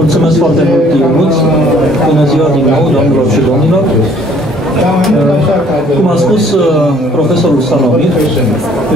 Mulțumesc foarte mult, Ionuț. Bună ziua din nou, doamnelor și domnilor. Cum a spus uh, profesorul Salomir,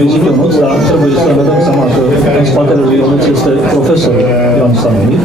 eu zic Ionuț, dar trebuie să ne dăm seama că în spatele lui Ionuț este profesorul Ioan Salomir.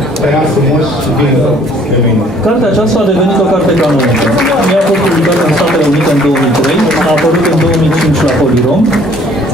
Cartea aceasta a devenit o carte canonică. Ea a fost publicată în Statele Unite în 2003, a apărut în 2005 la Polirom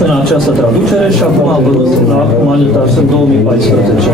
în această traducere și acum a apărut la Humanitas în 2014.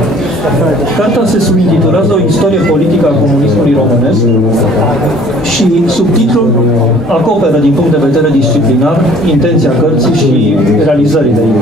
Carta se subintitulează O istorie politică a comunismului românesc și subtitlul acoperă din punct de vedere disciplinar intenția cărții și realizările ei.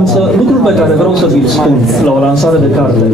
Însă lucrul pe care vreau să vi-l spun la o lansare de carte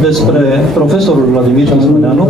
despre profesorul Vladimir Cizmâneanu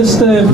este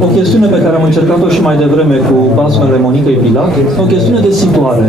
o chestiune pe care am încercat-o și mai devreme cu basmele Monicăi Pilat, o chestiune de situare.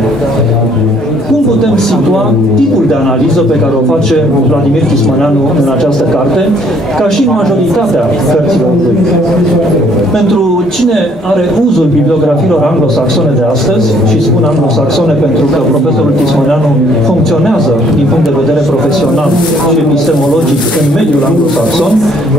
Cum putem situa tipul de analiză pe care o face Vladimir Chismăneanu în această carte, ca și în majoritatea cărților lui? Pentru cine are uzul bibliografiilor anglosaxone de astăzi, și spun anglosaxone pentru că profesorul Chismăneanu funcționează din punct de vedere profesional și epistemologic în mediul anglosaxon,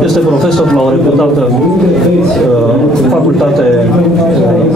este profesor la o reputată uh, facultate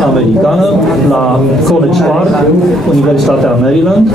americană, la College Park, Universitatea Maryland.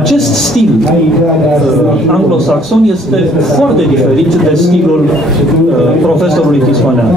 Acest stil uh, anglosaxon este foarte diferit de stilul uh, profesorului Tismanean.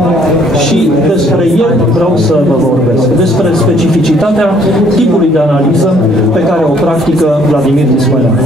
Și despre el vreau să vă vorbesc, despre specificitatea tipului de analiză pe care o practică Vladimir Tismanean.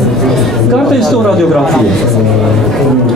Cartea este o radiografie.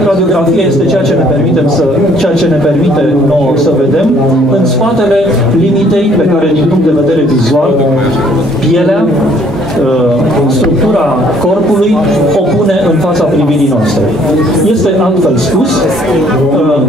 Radiografia este ceea ce ne permite să, ceea ce ne permite nouă să vedem în spatele limitei pe care, din punct de vedere vizual, pielea, uh, structura corpului o pune în fața privirii noastre. Este altfel spus, uh,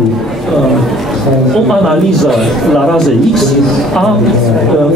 uh, o analiză la raze X a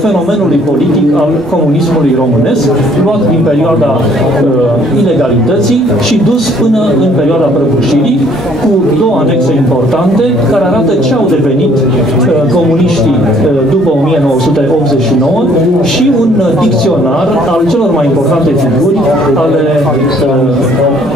fenomenului politic al comunismului românesc, luat din perioada uh, ilegalității și dus până în perioada prăbușirii, cu două anexe importante care arată ce au devenit uh, comuniștii uh, după 1989 și un dicționar al celor mai importante figuri ale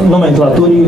nomenclaturii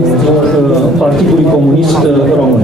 Partidului Comunist Român.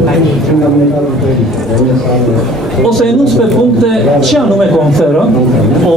O să enunț pe puncte ce anume conferă o,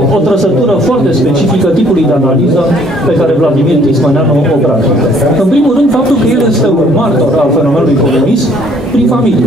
o, o trăsătură foarte specifică tipului de analiză pe care Vladimir Tismaneanu o practică. În primul rând, faptul că el este un martor al fenomenului comunist prin familie.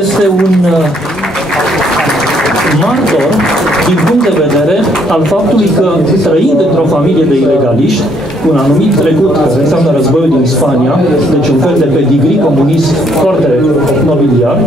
Este un martor din punct de vedere al faptului că trăind într-o familie de ilegaliști, cu un anumit trecut, care înseamnă războiul din Spania, deci un fel de pedigri comunist foarte nobiliar,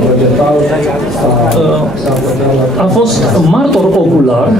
uh, a fost martor ocular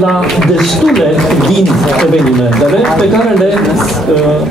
la destule din evenimentele pe care le uh,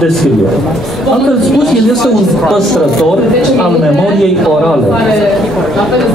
descrie. Altfel spus, el este un păstrător al memoriei orale.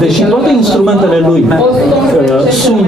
Deși toate instrumentele lui uh, sunt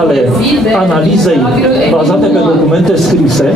ale analizei bazate pe documente scrise,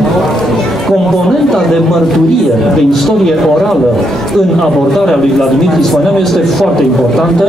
componenta de mărturie, de istorie orală în abordarea lui Vladimir Tismaneanu este foarte importantă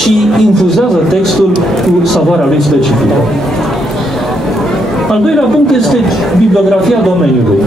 și infuzează textul cu savoarea lui specifică. Al doilea punct este bibliografia domeniului.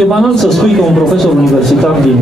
E banal să spui că un profesor universitar din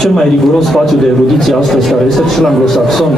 cel mai riguros spațiu de erudiție astăzi, care este cel anglosaxon,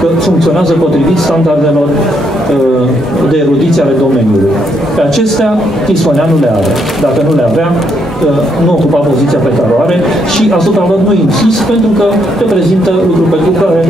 că funcționează potrivit standardelor uh, de erudiție ale domeniului. Pe acestea, Tismaneanu le are. Dacă nu le avea, uh, nu ocupa poziția pe care o are și asupra lor nu insist pentru că reprezintă lucruri pentru care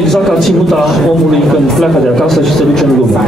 exact ca ținuta omului când pleacă de acasă și se duce în lume.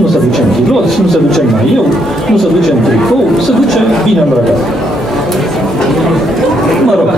Nu se duce în chiloți, nu se duce în maieu, nu se duce în tricou, se duce bine îmbrăcat. Mă rog.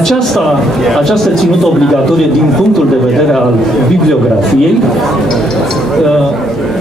Aceasta, această ținută obligatorie din punctul de vedere al bibliografiei, uh,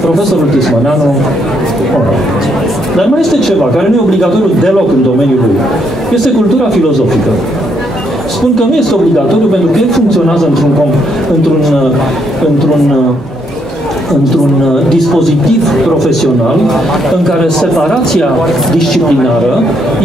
profesorul Tismaneanu Dar mai este ceva care nu e obligatoriu deloc în domeniul lui. Este cultura filozofică. Spun că nu este obligatoriu pentru că el funcționează într-un, într-un, într-un într-un uh, dispozitiv profesional în care separația disciplinară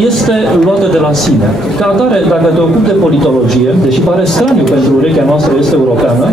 este luată de la sine. Ca atare, dacă te ocupi de politologie, deși pare straniu pentru urechea noastră este europeană,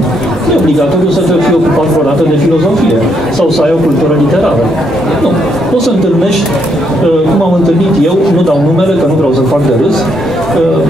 nu e obligatoriu să te fi ocupat vreodată de filozofie sau să ai o cultură literară. Nu. Poți să întâlnești, uh, cum am întâlnit eu, nu dau numele, că nu vreau să fac de râs, uh,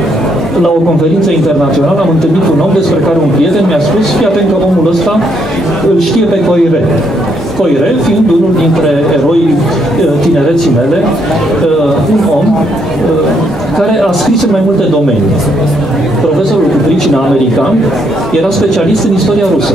la o conferință internațională am întâlnit un om despre care un prieten mi-a spus, fii atent că omul ăsta îl știe pe Coire. Coire, fiind unul dintre eroi uh, tinereții mele, uh, un om uh, care a scris în mai multe domenii. Profesorul cu pricina american era specialist în istoria rusă.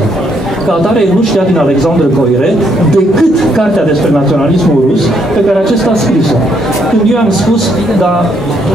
Ca atare, el nu știa din Alexandru Coire decât cartea despre naționalismul rus pe care acesta a scris-o. Când eu am spus, da,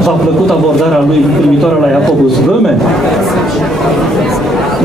v-a plăcut abordarea lui privitoare la Jacobus Böhme,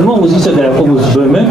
nu auzise de Jacobus Böhme,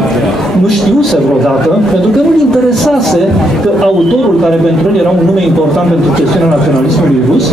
nu știuse vreodată, pentru că nu-l interesase că autorul, care pentru el era un nume important pentru chestiunea naționalismului rus,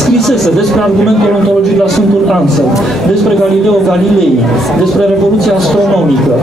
scrisese despre argumentul ontologic la Sfântul Anselm, despre Galileo Galilei, despre Revoluția Astronomică.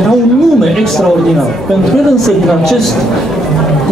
Era un nume extraordinar. Pentru el însă, din acest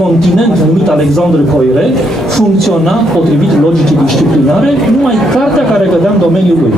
continent numit Alexandru Coire funcționa potrivit logicii disciplinare numai cartea care cădea în domeniul lui.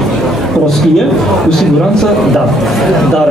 Prostie, cu siguranță, da. Dar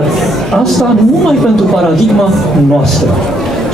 asta numai pentru paradigma noastră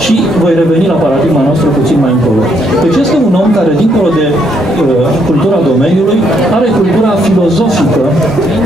și voi reveni la paradigma noastră puțin mai încolo. Deci este un om care, dincolo de uh, cultura domeniului, are cultura filozofică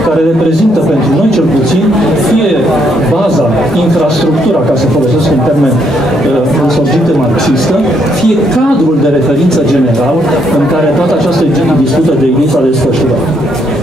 care reprezintă pentru noi cel puțin fie baza, infrastructura, ca să folosesc un termen uh, marxistă, fie cadrul de referință general în care toată această dispută de idei s-a desfășurat.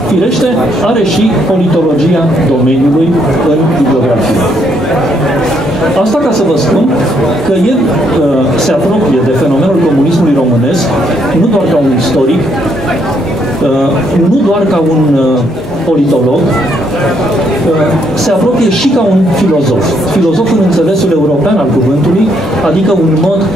Firește, are și politologia domeniului în bibliografie. Asta ca să vă spun că el uh, se apropie de fenomenul comunismului românesc, nu doar ca un istoric, uh, nu doar ca un uh, politolog, uh, se apropie și ca un filozof. Filozof în înțelesul european al cuvântului, adică un mod uh,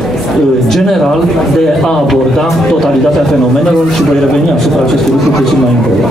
general de a aborda totalitatea fenomenelor și voi reveni asupra acestui lucru puțin mai încolo.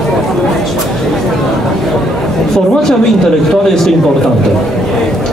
Formația lui intelectuală este importantă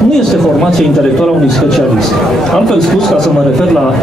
nu este formația intelectuală a unui specialist. Altfel spus, ca să mă refer la uh,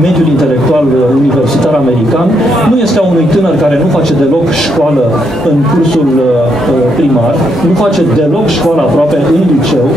mediul intelectual uh, universitar american, nu este a unui tânăr care nu face deloc școală în cursul uh, uh primar, nu face deloc școală aproape în liceu,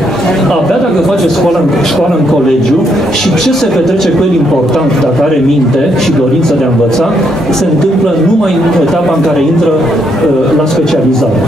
abia dacă face școală, școală în colegiu și ce se petrece cu el important, dacă are minte și dorință de a învăța, se întâmplă numai în etapa în care intră uh, la specializare.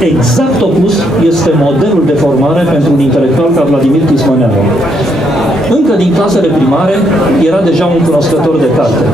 Exact opus este modelul de formare pentru un intelectual ca Vladimir Tismăneanu. Încă din clasele primare era deja un cunoscător de carte.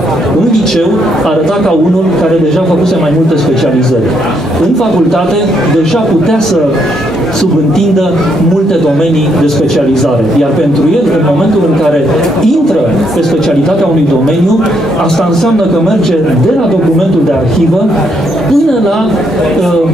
În liceu arăta ca unul care deja făcuse mai multe specializări. În facultate deja putea să subîntindă multe domenii de specializare. Iar pentru el, în momentul în care intră pe specialitatea unui domeniu, asta înseamnă că merge de la documentul de arhivă până la uh,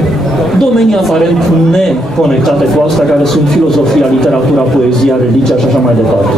domenii aparent neconectate cu asta, care sunt filozofia, literatura, poezia, religia și așa mai departe.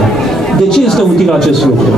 De ce este util acest lucru?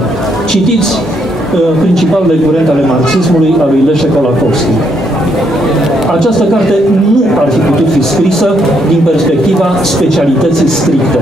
Citiți uh, principalele curente ale marxismului a lui Leșe Kolakowski această carte nu ar fi putut fi scrisă din perspectiva specialității stricte.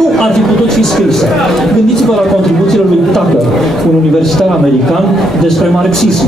Nu ar fi putut fi scrisă. Gândiți-vă la contribuțiile lui Tucker, un universitar american, despre marxism.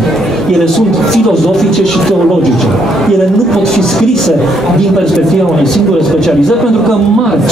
Ele sunt filozofice și teologice. Ele nu pot fi scrise din perspectiva unei singure specializări, pentru că Marx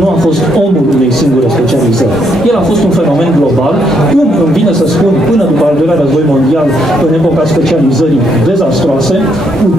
nu a fost omul unei singure specializări. El a fost un fenomen global, cum îmi vine să spun până după al doilea război mondial, în epoca specializării dezastroase,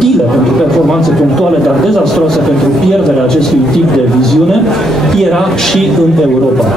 utile pentru performanțe punctuale, dar dezastroase pentru pierderea acestui tip de viziune, era și în Europa.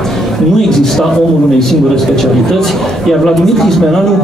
Nu exista omul unei singure specialități, iar Vladimir Tismenanu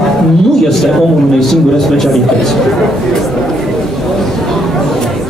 nu este omul unei singure specialități.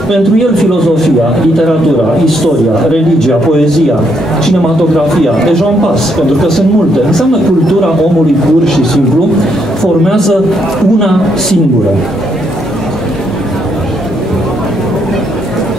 Pentru el filozofia, literatura, istoria, religia, poezia, cinematografia, deja un pas, pentru că sunt multe, înseamnă cultura omului pur și simplu, formează una singură.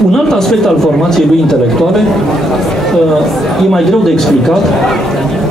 Un alt aspect al formației lui intelectuale uh, e mai greu de explicat,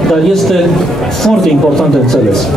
dar este foarte important de înțeles.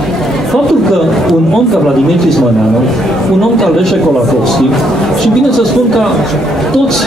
Faptul că un om ca Vladimir Tismăneanu, un om ca Leșe Kolakowski și bine să spun ca toți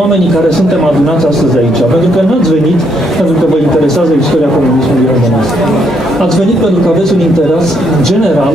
oamenii care suntem adunați astăzi aici, pentru că n-ați venit pentru că vă interesează istoria comunismului românesc. Ați venit pentru că aveți un interes general,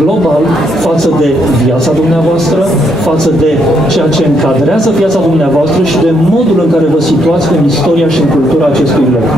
global, față de viața dumneavoastră, față de ceea ce încadrează viața dumneavoastră și de modul în care vă situați în istoria și în cultura acestui loc.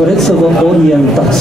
Vreți să vă orientați.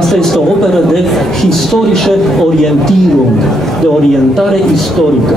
Asta este o operă de historische Orientierung, de orientare istorică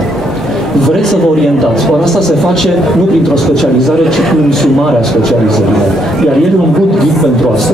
vreți să vă orientați. Ori asta se face nu printr-o specializare, ci prin sumarea specializărilor. Iar el e un good ghid pentru asta.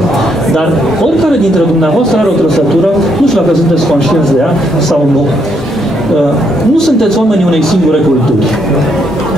Dar oricare dintre dumneavoastră are o trăsătură, nu știu dacă sunteți conștienți de ea sau nu. Uh, nu sunteți oamenii unei singure culturi.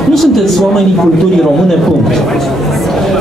Nu sunteți oamenii culturii române, punct.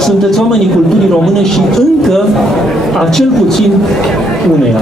Sunteți oamenii culturii române și încă, a cel puțin, uneia.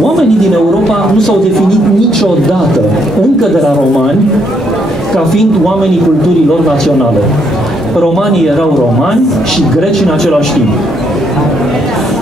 Oamenii din Europa nu s-au definit niciodată, încă de la romani, ca fiind oamenii culturii lor naționale. Romanii erau romani și greci în același timp.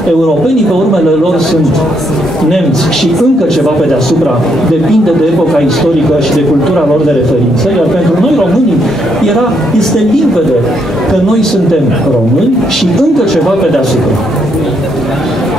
Europenii pe urmele lor sunt nemți și încă ceva pe deasupra, depinde de epoca istorică și de cultura lor de referință, iar pentru noi românii era, este limpede că noi suntem români și încă ceva pe deasupra.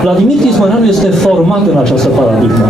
Vladimir Tismaneanu este format în această paradigmă.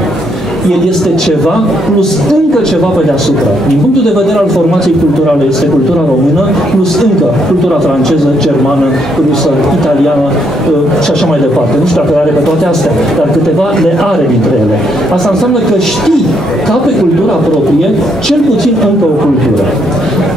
El este ceva plus încă ceva pe deasupra. Din punctul de vedere al formației culturale este cultura română plus încă cultura franceză, germană, rusă, italiană uh, și așa mai departe. Nu știu dacă are pe toate astea, dar câteva le are dintre ele. Asta înseamnă că știi ca pe cultura proprie cel puțin încă o cultură.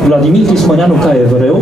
Vladimir Tismaneanu ca evreu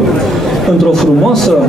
într-o frumoasă uh,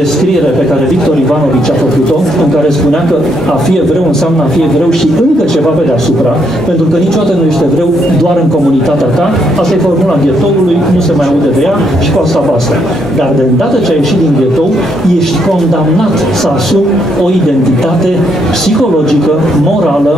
descriere pe care Victor Ivanovici a făcut-o, în care spunea că a fi evreu înseamnă a fi evreu și încă ceva pe deasupra, pentru că niciodată nu ești evreu doar în comunitatea ta, asta e formula ghetoului, nu se mai aude de ea și cu asta basta. Dar de îndată ce ai ieșit din ghetou, ești condamnat să asumi o identitate psihologică, morală,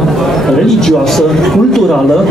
religioasă, culturală,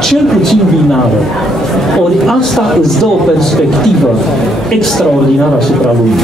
cel puțin binară. Ori asta îți dă o perspectivă extraordinară asupra lumii.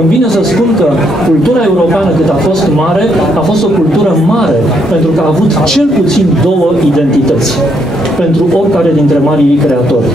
Îmi vine să spun că cultura europeană, cât a fost mare, a fost o cultură mare, pentru că a avut cel puțin două identități pentru oricare dintre marii creatori.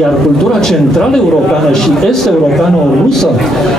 Iar cultura centrală europeană și est-europeană rusă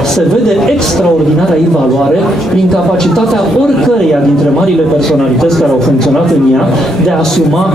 se vede extraordinară ei valoare prin capacitatea oricăreia dintre marile personalități care au funcționat în ea de a asuma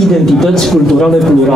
identități culturale plurale.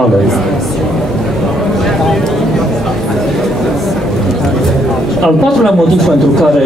Al patrulea motiv pentru care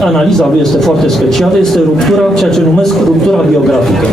analiza lui este foarte specială este ruptura, ceea ce numesc ruptura biografică.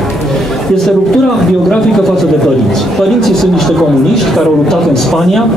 Este ruptura biografică față de părinți. Părinții sunt niște comuniști care au luptat în Spania,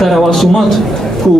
care au asumat cu,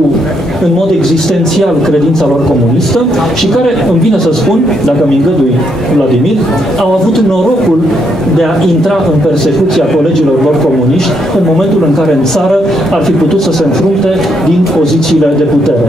în mod existențial credința lor comunistă și care, îmi vine să spun, dacă mi îngădui Vladimir, au avut norocul de a intra în persecuția colegilor lor comuniști în momentul în care în țară ar fi putut să se înfrunte din pozițiile de putere.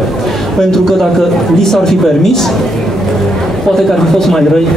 Pentru că dacă li s-ar fi permis, poate că ar fi fost mai răi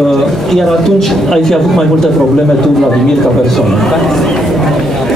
uh, iar atunci ai fi avut mai multe probleme tu, Vladimir, ca persoană.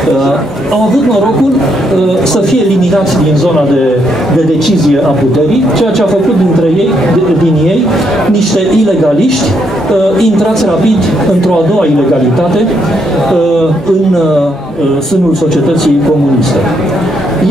Uh, au avut norocul uh, să fie eliminați din zona de, de decizie a puterii, ceea ce a făcut dintre ei, de, din ei niște ilegaliști uh, intrați rapid într-o a doua ilegalitate uh, în uh, sânul societății comuniste.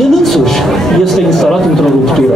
El însuși este instalat într-o ruptură.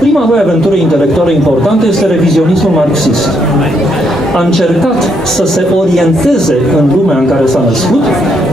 Prima lui aventură intelectuală importantă este revizionismul marxist. A încercat să se orienteze în lumea în care s-a născut,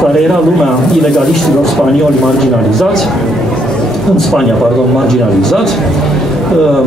care era lumea ilegaliștilor spanioli marginalizați, în Spania, pardon, marginalizați, uh,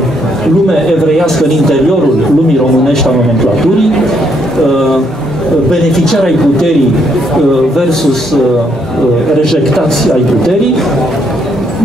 lume evreiască în interiorul lumii românești a nomenclaturii, uh, beneficiari ai puterii uh, versus rejectați ai puterii,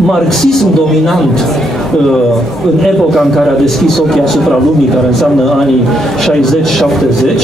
marxism dominant în epoca în care a deschis ochii asupra lumii, care înseamnă anii 60-70,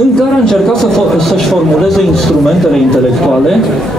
în care a încercat să să-și formuleze instrumentele intelectuale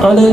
ale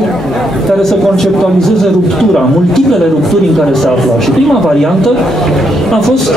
care să conceptualizeze ruptura, multiplele rupturi în care se afla. Și prima variantă a fost uh,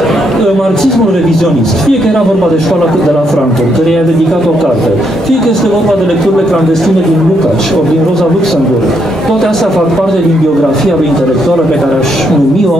marxismul revizionist. Fie că era vorba de școala de la Frankfurt, care i-a dedicat o carte, fie că este vorba de lecturile clandestine din Lukács ori din Rosa Luxemburg. Toate astea fac parte din biografia lui intelectuală pe care aș numi-o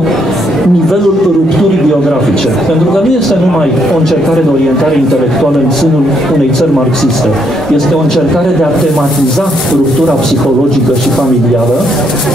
nivelul rupturii biografice. Pentru că nu este numai o încercare de orientare intelectuală în sânul unei țări marxiste. Este o încercare de a tematiza ruptura psihologică și familială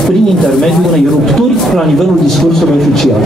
prin intermediul unei rupturi la nivelul discursului oficial.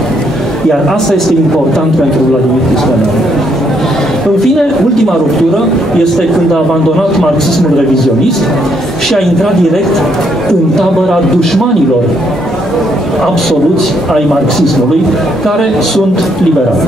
Iar asta este important pentru Vladimir Tismaneanu. În fine, ultima ruptură este când a abandonat marxismul revizionist și a intrat direct în tabăra dușmanilor absoluți ai marxismului, care sunt liberali.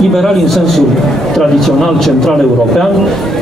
Liberali în sensul tradițional central european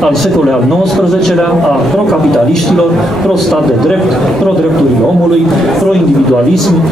al secolului al XIX-lea, a pro-capitaliștilor, pro-stat de drept, pro-drepturile omului, pro-individualism, uh,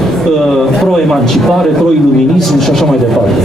pro-emancipare, pro-iluminism și așa mai departe.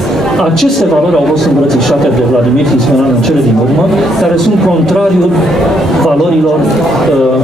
Aceste valori au fost îmbrățișate de Vladimir Tismenan în cele din urmă, care sunt contrariul valorilor uh,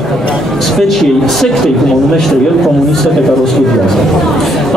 speciei, sectei, cum o numește el, comuniste pe care o studiază.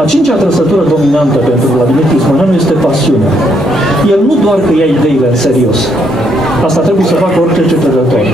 A cincea trăsătură dominantă pentru Vladimir Tismaneanu este pasiunea. El nu doar că ia ideile în serios, asta trebuie să facă orice cercetător,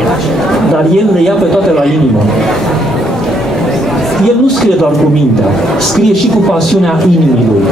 dar el le ia pe toate la inimă. El nu scrie doar cu mintea, scrie și cu pasiunea inimii lui.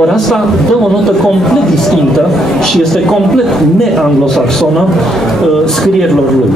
Ori asta dă o notă complet distinctă și este complet neanglosaxonă uh, scrierilor lui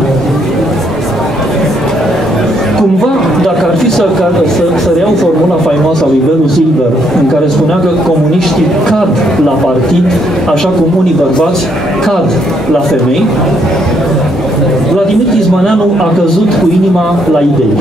cumva, dacă ar fi să, ca, să, să reiau formula faimoasă a lui Belu Silber, în care spunea că comuniștii cad la partid, așa cum unii bărbați cad la femei, Vladimir Tismaneanu a căzut cu inima la idei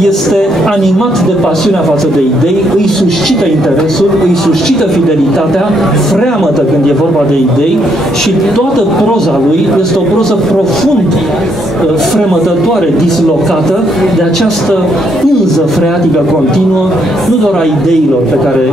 este animat de pasiunea față de idei, îi suscită interesul, îi suscită fidelitatea, freamătă când e vorba de idei și toată proza lui este o proză profund uh, fremătătoare, dislocată de această pânză freatică continuă, nu doar a ideilor pe care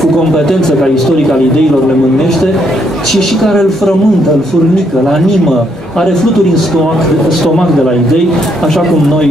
cu competență ca istoric al ideilor le mânește, ci și care îl frământă, îl furnică, îl animă, are fluturi în stomac, stomac de la idei, așa cum noi,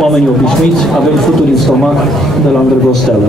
oamenii obișnuiți, avem fluturi în stomac de la îndrăgosteală.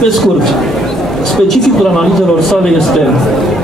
Pe scurt, specificul analizelor sale este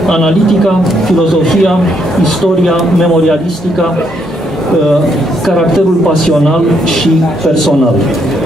analitica, filozofia, istoria, memorialistica, uh, caracterul pasional și personal.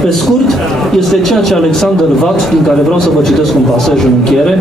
Pe scurt, este ceea ce Alexander Watt, din care vreau să vă citesc un pasaj în încheiere,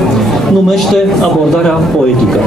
numește abordarea poetică.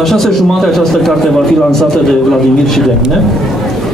La șase jumate această carte va fi lansată de Vladimir și de mine.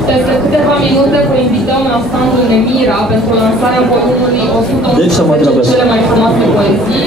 Peste câteva minute vă invităm la standul Nemira pentru lansarea volumului 111 deci cele mai frumoase poezii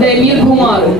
de Emil Humaru.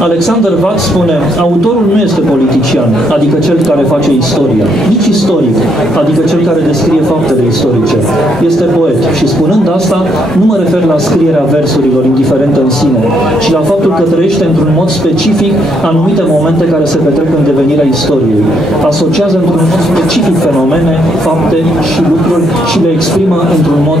Alexander Watt spune, autorul nu este politician, adică cel care face istoria, nici istoric, adică cel care descrie faptele istorice. Este poet și spunând asta, nu mă refer la scrierea versurilor indiferentă în sine, ci la faptul că trăiește într-un mod specific anumite momente care se petrec în devenirea istoriei. Asociază într-un mod specific fenomene, fapte și lucruri și le exprimă într-un mod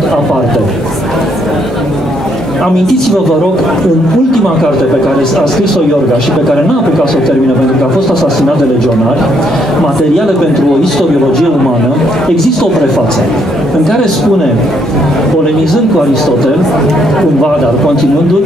aparte. Amintiți-vă, vă rog, în ultima carte pe care a scris-o Iorga și pe care n-a apucat să o termine pentru că a fost asasinat de legionari, materiale pentru o istoriologie umană, există o prefață în care spune, polemizând cu Aristotel, cumva, dar continuându-l,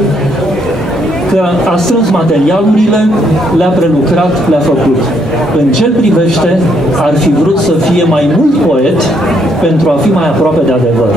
că a strâns materialurile, le-a prelucrat, le-a făcut. În ce privește, ar fi vrut să fie mai mult poet pentru a fi mai aproape de adevăr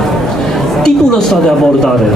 tipul ăsta de abordare,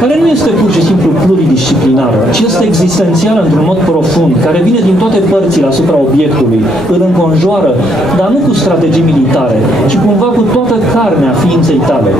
care nu este pur și simplu pluridisciplinară, ci este existențială într-un mod profund, care vine din toate părțile asupra obiectului, îl înconjoară, dar nu cu strategii militare, ci cumva cu toată carnea ființei tale.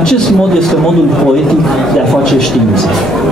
Acest mod este modul poetic de a face știință.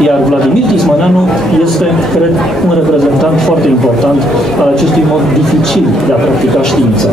Iar Vladimir Tismaneanu este, cred, un reprezentant foarte important al acestui mod dificil de a practica știința.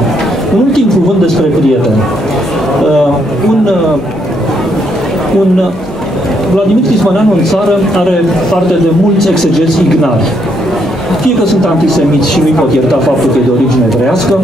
Un ultim cuvânt despre prieten. Uh, un uh, un Vladimir Tismaneanu în țară are parte de mulți exegeți ignari. Fie că sunt antisemiți și nu-i pot ierta faptul că e de origine evreiască,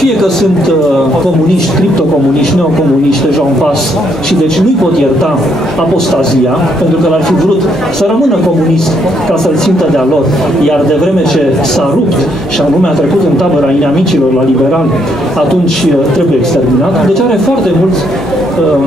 fie că sunt uh, comuniști, criptocomuniști, neocomuniști, deja un pas și deci nu-i pot ierta apostazia, pentru că l-ar fi vrut să rămână comunist ca să-l simtă de-a lor, iar de vreme ce s-a rupt și anume a trecut în tabăra inamicilor la liberal, atunci uh, trebuie exterminat. Deci are foarte mulți uh,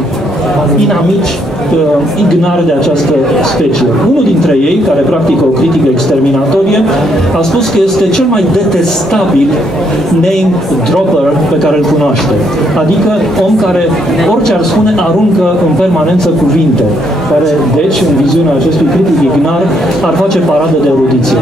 inamici uh, ignari de această specie. Unul dintre ei, care practică o critică exterminatorie, a spus că este cel mai detestabil name dropper pe care îl cunoaște. Adică om care, orice ar spune, aruncă în permanență cuvinte, care, deci, în viziunea acestui critic ignar, ar face paradă de erudiție.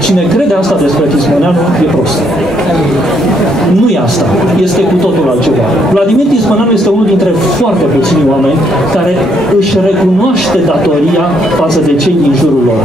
Cine crede asta despre Tismăneanu e prost. Nu e asta. Este cu totul altceva. Vladimir Tismăneanu este unul dintre foarte puțini oameni care își recunoaște datoria față de cei din jurul lor.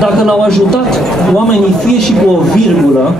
Dacă l-au ajutat oamenii fie și cu o virgulă,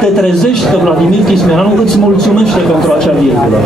te trezești că Vladimir Tismeranu îți mulțumește pentru acea virgulă.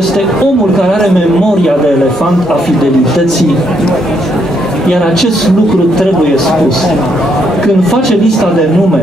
Este omul care are memoria de elefant a fidelității, iar acest lucru trebuie spus. Când face lista de nume,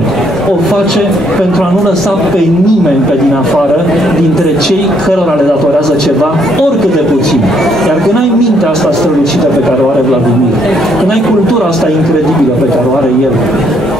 o face pentru a nu lăsa pe nimeni pe din afară dintre cei cărora le datorează ceva, oricât de puțin. Iar când ai mintea asta strălucită pe care o are Vladimir, când ai cultura asta incredibilă pe care o are el,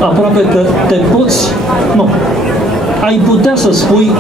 aproape că te poți, nu, ai putea să spui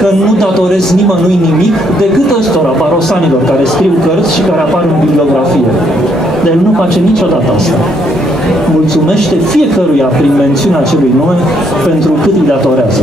că nu datorezi nimănui nimic decât ăstora, barosanilor, care scriu cărți și care apar în bibliografie. Dar el nu face niciodată asta mulțumește fiecăruia prin mențiunea acelui nume pentru cât îi datorează.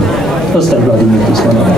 Ăsta e Vladimir Tismanovic.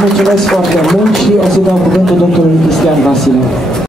Mulțumesc foarte mult și o să dau cuvântul doctorului Cristian Vasile.